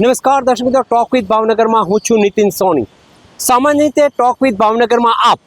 નમસ્કાર, દર્શક મિત્રો ટોક વિથ ભાવનગરમાં હું છું નીતિન સોની. સામાન્ય રીતે ટોક વિથ ભાવનગરમાં આપ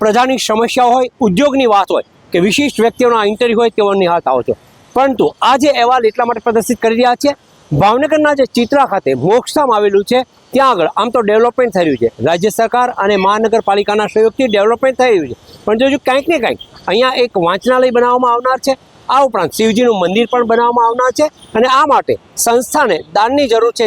પ્રજાની સમસ્યા હોય, ઉદ્યોગની વાત હોય કે વિશિષ્ટ વ્યક્તિઓના ઇન્ટરવ્યૂ હોય તેઓ નિહાળતા આવો છો. પરંતુ આજે અહેવાલ એટલા માટે પ્રદર્શિત કરી રહ્યા છે, ભાવનગરના જે ચિત્રા ખાતે મોક્ષામાં આવેલું છે, ત્યાં આગળ આમ તો ડેવલપમેન્ટ થઈ રહ્યું છે. રાજ્ય સરકાર અને મહાનગરપાલિકાના સહયોગથી ડેવલપમેન્ટ થઈ રહ્યું છે. પણ જોજો કંઈક ને કંઈક અહીંયા એક વાંચનાલય બનાવવામાં આવનાર છે આ ઉપરાંત શિવજીનું મંદિર પણ બનાવવામાં આવનાર છે અને આ માટે સંસ્થાને દાનની જરૂર છે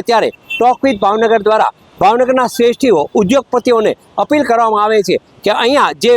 ત્યારે ટોક વિથ ભાવનગર દ્વારા ભાવનગરના શ્રેષ્ઠીઓ, ઉદ્યોગપતિઓને અપીલ કરવામાં આવે છે કે અહીંયા જે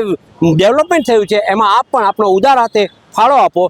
ડેવલપમેન્ટ થયું છે, એમાં આપ પણ આપણો ઉદાર હાથે ફાળો આપો.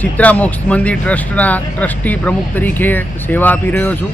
ચિત્રા મોક્ષ મંદિર ટ્રસ્ટના ટ્રસ્ટી પ્રમુખ તરીકે સેવા આપી રહ્યો છું.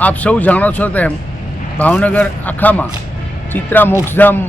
આપ સૌ જાણો છો તેમ ભાવનગર આખામાં ચિત્રા મોક્ષધામ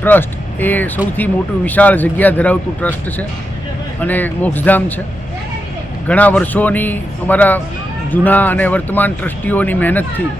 ટ્રસ્ટ એ સૌથી મોટું વિશાળ જગ્યા ધરાવતું ટ્રસ્ટ છે. અને મોક્ષધામ છે. ઘણા વર્ષોની અમારા જૂના અને વર્તમાન ટ્રસ્ટીઓની મહેનતથી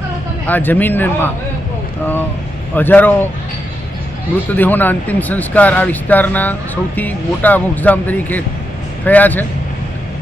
આ જમીનમાં હજારો મૃતદેહોના અંતિમ સંસ્કાર આ વિસ્તારના સૌથી મોટા મોક્ષધામ તરીકે થયા છે.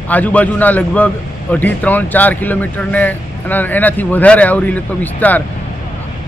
આજુબાજુના લગભગ અઢી, ત્રણ, ચાર કિલોમીટરને એના- એનાથી વધારે આવરી લેતો વિસ્તાર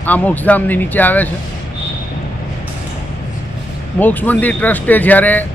આ મોક્ષધામની નીચે આવે છે. મોક્ષ મંદિર ટ્રસ્ટે જ્યારે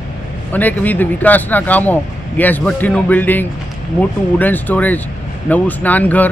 અનેકવિધ વિકાસના કામો, ગેસ ભઠ્ઠીનું બિલ્ડિંગ, મોટું વુડન સ્ટોરેજ નવું સ્નાનઘર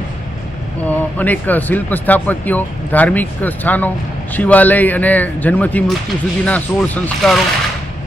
અનેક શિલ્પ સ્થાપત્યો, ધાર્મિક સ્થાનો, શિવાલય અને જન્મથી મૃત્યુ સુધીના સોળ સંસ્કારો.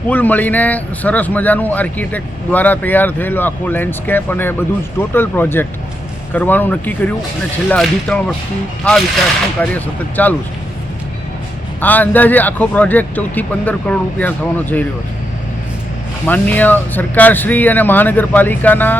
કુલ મળીને સરસ મજાનું આર્કિટેક્ટ દ્વારા તૈયાર થયેલો આખો લેન્ડસ્કેપ અને બધું જ ટોટલ પ્રોજેક્ટ કરવાનું નક્કી કર્યું અને છેલ્લા અઢી ત્રણ વર્ષથી આ વિકાસનું કાર્ય સતત ચાલુ છે. આ અંદાજે આખો પ્રોજેક્ટ ચૌદથી પંદર કરોડ રૂપિયા થવાનો જઈ રહ્યો છે. માનનીય સરકારશ્રી અને મહાનગરપાલિકાના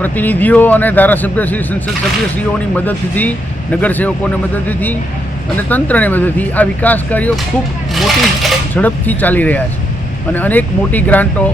પ્રતિનિધિઓ અને ધારાસભ્યશ્રી, સંસદ સભ્યશ્રીઓની મદદથી, નગરસેવકોની મદદથી અને તંત્રની મદદથી આ વિકાસ કાર્યો ખૂબ મોટી ઝડપથી ચાલી રહ્યા છે. અને અનેક મોટી ગ્રાન્ટો,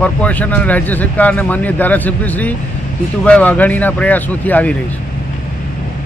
કોર્પોરેશન અને રાજ્ય સરકાર અને માન્ય ધારાસભ્યશ્રી જીતુભાઈ વાઘાણીના પ્રયાસોથી આવી રહી છે.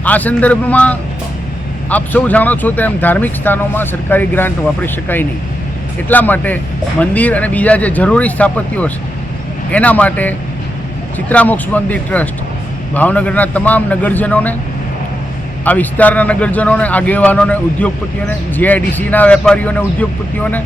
આ સંદર્ભમાં આપ સૌ જાણો છો તેમ ધાર્મિક સ્થાનોમાં સરકારી ગ્રાન્ટ વાપરી શકાય નહીં. એટલા માટે મંદિર અને બીજા જે જરૂરી સ્થાપત્યો છે, એના માટે ચિત્રામોક્ષ મંદિર ટ્રસ્ટ ભાવનગરના તમામ નગરજનોને, આ વિસ્તારના નગરજનોને, આગેવાનોને, ઉદ્યોગપતિઓને, જીઆઈડીસીના વેપારીઓને, ઉદ્યોગપતિઓને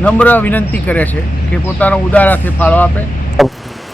નમ્ર વિનંતી કરે છે કે પોતાનો ઉદાર હાથે ફાળો આપે.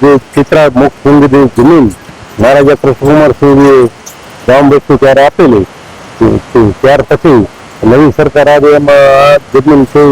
જે ચિત્રા મુખ મંદિરની જમીન મહારાજા કૃષ્ણકુમારસિંહજીએ ગામ વસ્તુ ત્યારે આપેલી, ત્યાર પછી નવી સરકાર આજે એમાં જમીન છે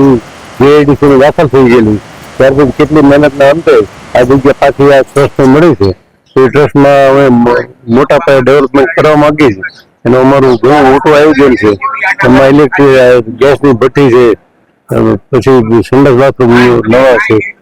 જીઆઈડીસી ની દાખલ થઈ ગયેલી. ત્યારબાદ કેટલી મહેનતના અંતે આ જગ્યા પાછી આ ટ્રસ્ટને મળી છે. તો એ ટ્રસ્ટમાં હવે મ- મોટા પાયે ડેવલપમેન્ટ કરવા માગીએ છીએ એનું અમારું ઘણું મોટું આયોજન છે. એમાં ઇલેક્ટ્રિક ગેસની ભઠ્ઠી છે. પછી સંડાસ બાથરૂમ નવા છે.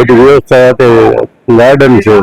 બધી વ્યવસ્થા સાથે ગાર્ડન છે.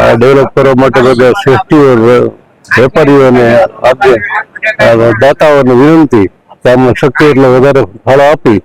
આ ડેવલપ કરવા માટે બધા શ્રેષ્ઠીઓ વેપારીઓને આપે આ દાતાઓને વિનંતી કે આમાં શક્ય એટલે વધારે ફાળો આપી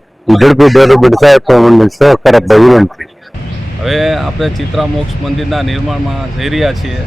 હવે આપણે ચિત્રા મોક્ષ મંદિરના નિર્માણમાં જઈ રહ્યા છીએ.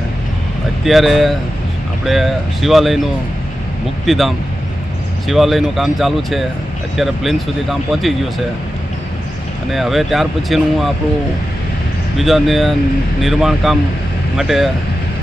અત્યારે આપણે શિવાલયનું મુક્તિધામ, શિવાલયનું કામ ચાલુ છે. અત્યારે પ્લેન સુધી કામ પહોંચી ગયું છે. અને હવે ત્યાર પછીનું આપણું બીજા નિર્માણ કામ માટે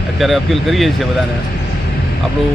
અત્યારે અપીલ કરીએ છીએ બધાને. આપણું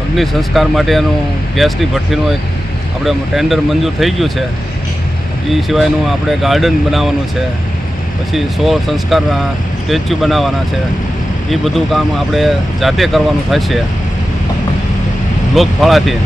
અગ્નિ સંસ્કાર માટેનું ગેસની ભઠ્ઠીનું એક આપણે ટેન્ડર મંજૂર થઈ ગયું છે. એ સિવાયનું આપણે ગાર્ડન બનાવવાનું છે. પછી સોળ સંસ્કારના સ્ટેચ્યુ બનાવવાના છે. એ બધું કામ આપણે જાતે કરવાનું થશે. લોકફાળાથી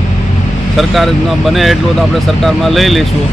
સરકારના બને એટલું તો આપણે સરકારમાં લઈ લઈશું.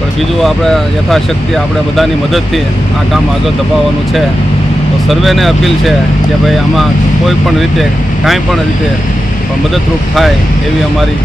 પણ બીજું આપણે યથાશક્તિ આપણે બધાની મદદથી આ કામ આગળ ધપાવવાનું છે. તો સર્વેને અપીલ છે કે ભાઈ આમાં કોઈ પણ રીતે, કાંઈ પણ રીતે મદદરૂપ થાય એવી અમારી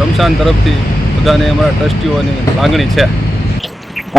શમશાન તરફથી બધાને અમારા ટ્રસ્ટીઓની લાગણી છે.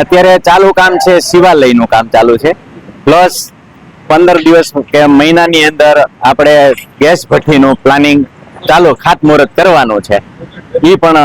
અત્યારે ચાલુ કામ છે, શિવાલયનું કામ ચાલુ છે. પ્લસ પંદર દિવસ કે મહિનાની અંદર આપણે ગેસ ભઠ્ઠીનું પ્લાનિંગ ચાલુ ખાતમુહૂર્ત કરવાનું છે. એ પણ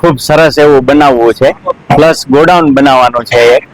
ખૂબ સરસ એવું બનાવવું છે. પ્લસ ગોડાઉન બનાવવાનું છે એક.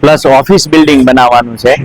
પ્લસ ઓફિસ બિલ્ડિંગ બનાવવાનું છે.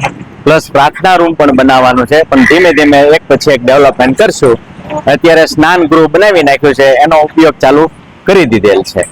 પ્લસ પ્રાર્થના રૂમ પણ બનાવવાનું છે. પણ ધીમે ધીમે એક પછી એક ડેવલપમેન્ટ કરશું. અત્યારે સ્નાન ગૃહ બનાવી નાખ્યું છે, એનો ઉપયોગ ચાલુ કરી દીધેલ છે.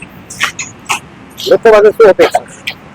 લોકો પાસે શું અપેક્ષા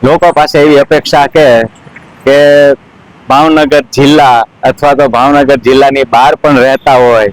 લોકો પાસે એવી અપેક્ષા કે કે ભાવનગર જિલ્લા અથવા તો ભાવનગર જિલ્લાની બહાર પણ રહેતા હોય,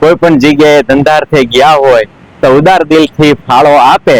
કોઈ પણ જગ્યાએ ધંધાર્થે ગયા હોય, તો ઉદાર દિલથી ફાળો આપે,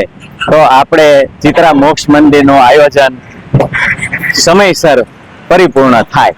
તો આપણે ચિત્રા મોક્ષ મંદિરનું આયોજન સમયસર પરિપૂર્ણ થાય.